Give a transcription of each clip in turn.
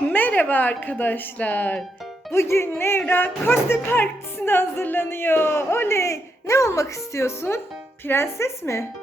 Merhaba arkadaşlar. Bugün Nevra kostüm partisine hazırlanıyor. Oley. Ne olmak istiyorsun? Prenses mi?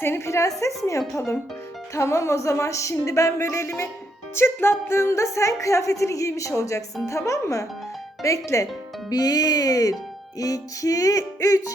Seni prenses mi yapalım? Tamam o zaman şimdi ben böyle elimi çıtlattığımda sen kıyafetini giymiş olacaksın tamam mı? Bekle. Bir, iki, üç.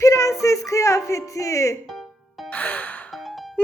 Prenses kıyafeti.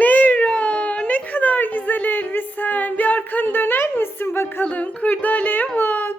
Nevra ne kadar güzel elbisen. Bir arkanı döner misin bakalım? Kurdaleye bak.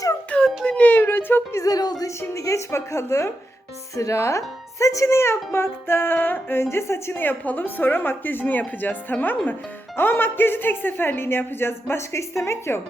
Çok tatlı Nevra. Çok güzel oldu. Şimdi geç bakalım. Sıra saçını yapmakta. Önce saçını yapalım sonra makyajını yapacağız tamam mı? Ama makyajı tek seferliğine yapacağız. Başka istemek yok.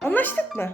Anlaştık mı?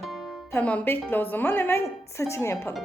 Tamam bekle o zaman hemen saçını yapalım.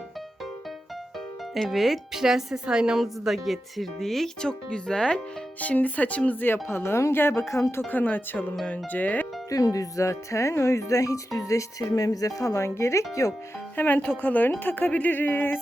Evet, prenses aynamızı da getirdik. Çok güzel. Şimdi saçımızı yapalım. Gel bakalım tokanı açalım önce. Dümdüz zaten. O yüzden hiç düzleştirmemize falan gerek yok. Hemen tokalarını takabiliriz.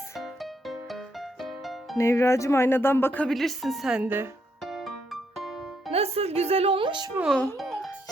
Nevracığım aynadan bakabilirsin sen de. Nasıl güzel olmuş mu?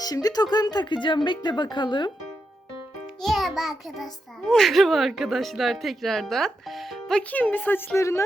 Şimdi tokanı takacağım. Bekle bakalım. Merhaba arkadaşlar. Merhaba arkadaşlar tekrardan. Bakayım bir saçlarına.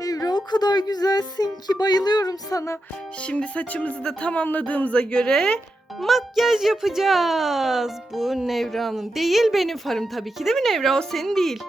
Nevra o kadar güzelsin ki bayılıyorum sana. Şimdi saçımızı da tamamladığımıza göre makyaj yapacağız. Bu Nevra'nın değil benim farım tabii ki değil mi Nevra? O senin değil.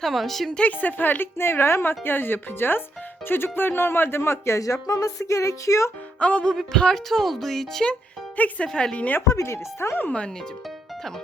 Tamam şimdi tek seferlik Nevra'ya makyaj yapacağız. Çocukların normalde makyaj yapmaması gerekiyor. Ama bu bir parti olduğu için tek seferliğine yapabiliriz. Tamam mı anneciğim? Tamam.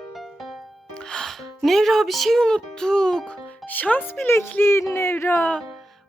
Nevra bir şey unuttuk. Şans bilekliğin Nevra.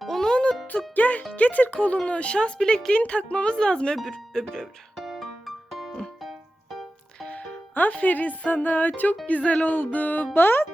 Onu unuttuk. Gel getir kolunu. Şans bilekliğini takmamız lazım. Öbür öbür öbür. Aferin sana. Çok güzel oldu. Bak.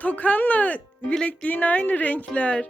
Tokanla bilekliğin aynı renkler.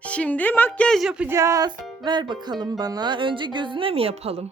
Şimdi makyaj yapacağız. Ver bakalım bana. Önce gözüne mi yapalım?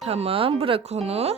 Tamam bırak onu.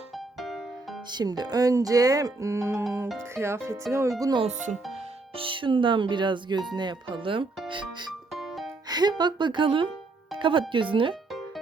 Şimdi önce hmm, kıyafetine uygun olsun. Şundan biraz gözüne yapalım. Bak bakalım. Kapat gözünü.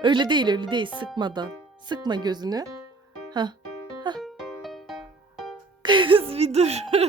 Öyle değil öyle değil sıkmadan. Sıkma gözünü. Ha. Ha. Kız bir dur.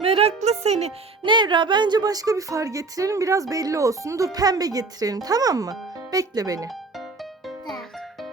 Meraklı seni. Nevra bence başka bir far getirelim biraz belli olsun. Dur pembe getirelim tamam mı? Bekle beni.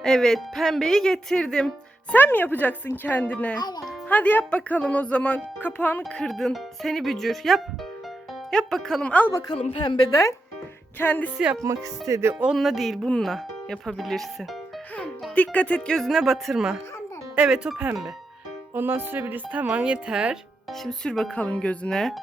Evet pembeyi getirdim. Sen mi yapacaksın kendine? Evet. Hadi yap bakalım o zaman. Kapağını kırdın. Seni bücür. Yap. Yap bakalım. Al bakalım pembeden. Kendisi yapmak istedi. Onunla değil bununla yapabilirsin. Pembe. Dikkat et gözüne batırma. Pembe mi? Evet o pembe. Ondan sürebiliriz. Tamam yeter. Şimdi sür bakalım gözüne.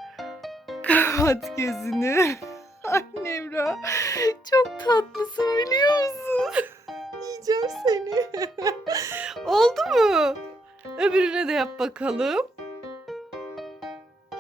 Kapat gözünü. Ay Nevra. Çok tatlısın biliyor musun? Yiyeceğim seni. Oldu mu? Öbürüne de yap bakalım.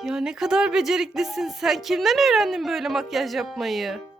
Ya ne kadar beceriklisin sen. Kimden öğrendin böyle makyaj yapmayı?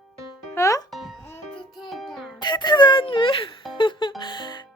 Dededen mi?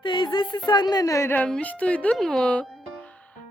Teyzesi senden öğrenmiş. Duydun mu?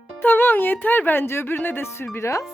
Tamam yeter bence. Öbürüne de sür biraz.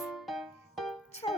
Çok.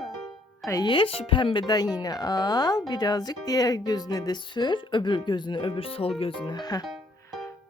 Hayır şu pembeden yine al. Birazcık diğer gözüne de sür. Öbür gözüne, öbür sol gözüne. Heh.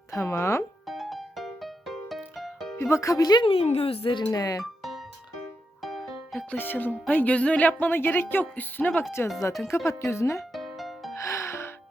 Tamam. Bir bakabilir miyim gözlerine? Yaklaşalım. Hayır gözünü öyle yapmana gerek yok. Üstüne bakacağız zaten. Kapat gözünü.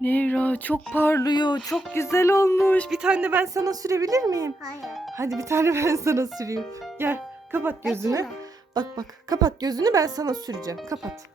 Nevra çok parlıyor. Çok güzel olmuş. Bir tane de ben sana sürebilir miyim? Hayır. Hadi bir tane ben sana süreyim. Gel kapat gözünü. Bakayım? Bak bak kapat gözünü ben sana süreceğim. Kapat.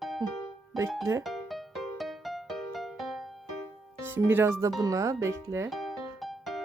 Hı, Bekle. Şimdi biraz da buna bekle.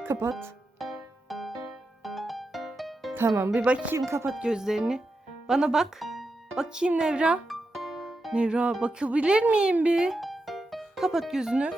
Kapat. Tamam bir bakayım kapat gözlerini. Bana bak. Bakayım Nevra. Nevra bakabilir miyim bir? Kapat gözünü.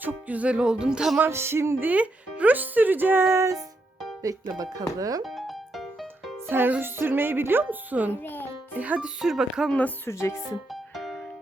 Çok güzel oldun. Tamam şimdi ruj süreceğiz. Bekle bakalım. Sen ruj sürmeyi biliyor musun? Evet. E hadi sür bakalım nasıl süreceksin.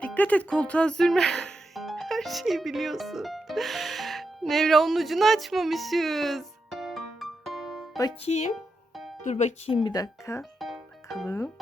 Dikkat et koltuğa sürme. Her şeyi biliyorsun. Nevra onun ucunu açmamışız. Bakayım. Dur bakayım bir dakika. Bakalım.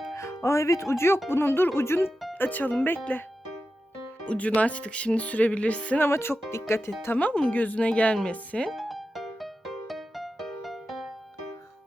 Aa evet ucu yok bunun. Dur ucunu açalım bekle. Ucunu açtık şimdi sürebilirsin ama çok dikkat et tamam mı? Gözüne gelmesin.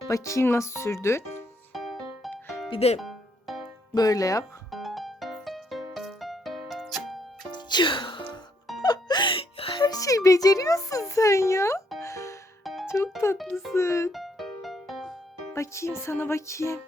Bakayım nasıl sürdün. Bir de böyle yap. Ya, Her şeyi beceriyorsun sen ya. Çok tatlısın. Bakayım sana bakayım.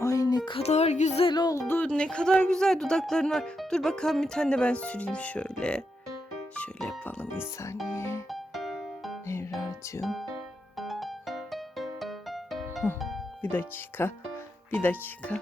Ay ne kadar güzel oldu. Ne kadar güzel dudakların var. Dur bakalım bir tane de ben süreyim şöyle. Şöyle yapalım bir saniye. Nevracığım. Bir dakika. Bir dakika.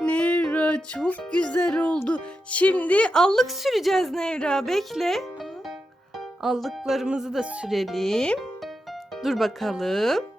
Nevra çok güzel oldu. Şimdi allık süreceğiz Nevra. Bekle. Allıklarımızı da sürelim. Dur bakalım.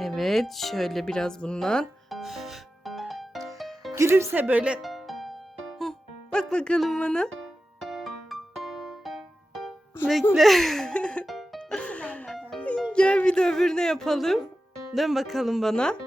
Evet, şöyle biraz bundan. Gülümse böyle. Bak bakalım bana. Bekle. Gel bir de öbürüne yapalım. Dön bakalım bana.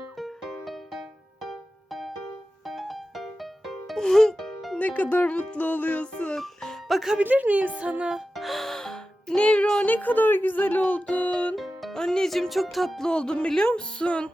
ne kadar mutlu oluyorsun. Bakabilir miyim sana? Nevro ne kadar güzel oldun. Anneciğim çok tatlı oldun biliyor musun?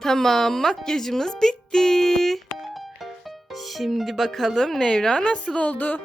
Tamam makyajımız bitti. Şimdi bakalım Nevra nasıl oldu?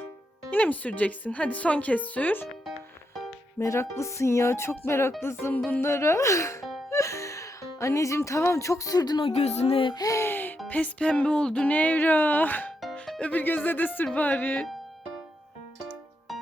Yine mi süreceksin? Hadi son kez sür. Meraklısın ya çok meraklısın bunlara. Anneciğim tamam çok sürdün o gözüne. Pes pembe oldu Nevra. Öbür gözüne de sür bari.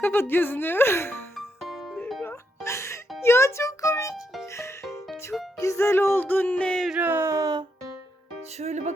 Kapat gözünü.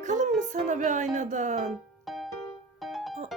bakalım mı sana bir aynadan?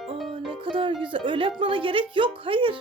Aa ne kadar güzel. Öyle yapmana gerek yok. Hayır.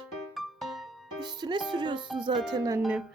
Üstüne sürüyorsun zaten annem.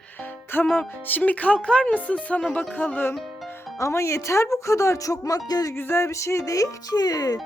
Tamam. Şimdi kalkar mısın sana bakalım? Ama yeter bu kadar. Çok makyaj güzel bir şey değil ki.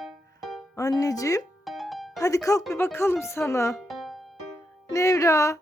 Anneciğim. Hadi kalk bir bakalım sana. Nevra.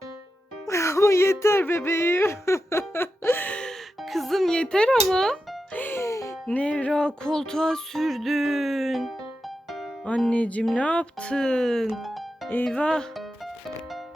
Ama yeter bebeğim. Kızım yeter ama. Nevra koltuğa sürdün. Anneciğim ne yaptın? Eyvah.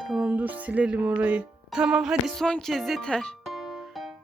Tamam dur silelim orayı. Tamam hadi son kez yeter.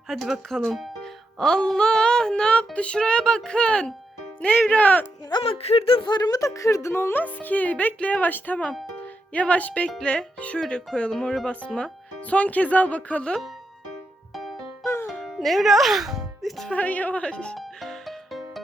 Hadi bakalım. Allah ne yaptı şuraya bakın. Nevra ama kırdın farımı da kırdın olmaz ki. Bekle yavaş tamam. Yavaş bekle. Şöyle koyalım oraya basma. Son kez al bakalım. Ah, Nevra lütfen yavaş.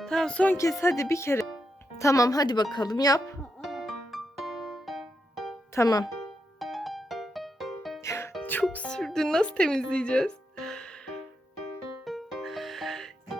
Tamam son kez hadi bir kere. Tamam hadi bakalım yap. Tamam. Çok sürdü. Nasıl temizleyeceğiz?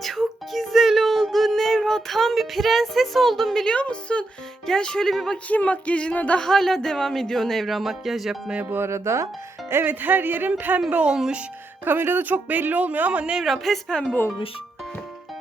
Çok güzel oldu Nevra. Tam bir prenses oldun biliyor musun? Gel şöyle bir bakayım makyajına da hala devam ediyor Nevra makyaj yapmaya bu arada. Evet her yerin pembe olmuş. Kamerada çok belli olmuyor ama Nevra pes pembe olmuş.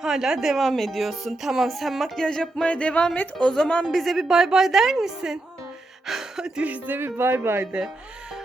Hala devam ediyorsun. Tamam sen makyaj yapmaya devam et. O zaman bize bir bay bay der misin? Hadi bize bir bay bay de.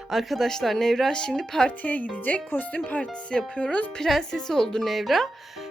Arkadaşlar Nevra şimdi partiye gidecek. Kostüm partisi yapıyoruz. Prenses oldu Nevra.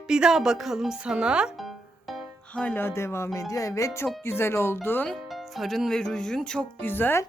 Bir daha bakalım sana. Hala devam ediyor. Evet çok güzel oldun. Farın ve rujun çok güzel.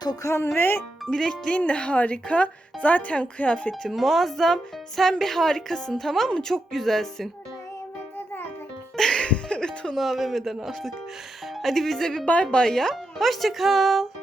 Tokan ve bilekliğin de harika. Zaten kıyafetin muazzam. Sen bir harikasın tamam mı? Çok güzelsin. Onu AVM'den aldık. Hadi bize bir bay bay ya. Hoşça kal.